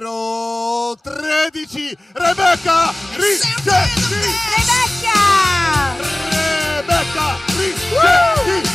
numero 13 Rebecca Ricchetti Rebecca! Rebecca Ricchetti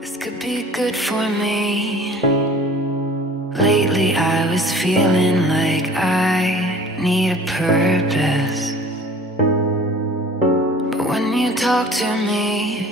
This could be good for me. Lately, I was feeling like I need a purpose. But when you talk to me, give me the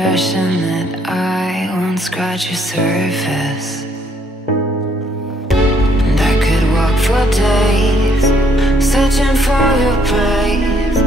impression that I won't scratch your surface. And I could walk for days, searching for your praise.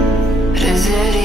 But is it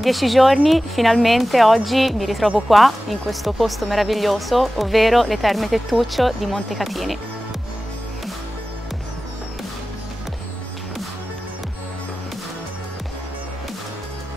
A dieci giorni, finalmente oggi mi ritrovo qua, in questo posto meraviglioso, ovvero le Terme Tettuccio di Montecatini.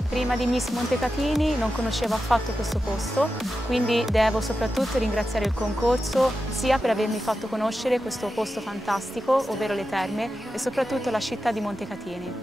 Prima di Miss Montecatini non conoscevo affatto questo posto, quindi devo soprattutto ringraziare il concorso sia per avermi fatto conoscere questo posto fantastico, ovvero le terme, e soprattutto la città di Montecatini.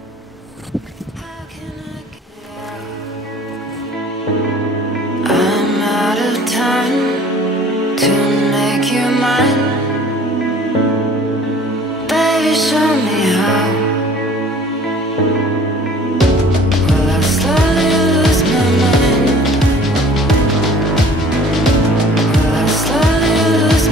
一声你好。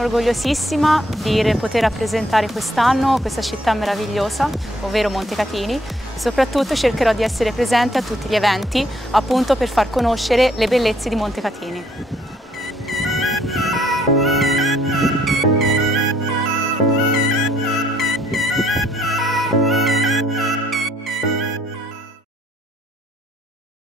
Sono orgogliosissima di poter rappresentare quest'anno questa città meravigliosa, ovvero Montecatini, e soprattutto cercherò di essere presente a tutti gli eventi, appunto per far conoscere le bellezze di Montecatini.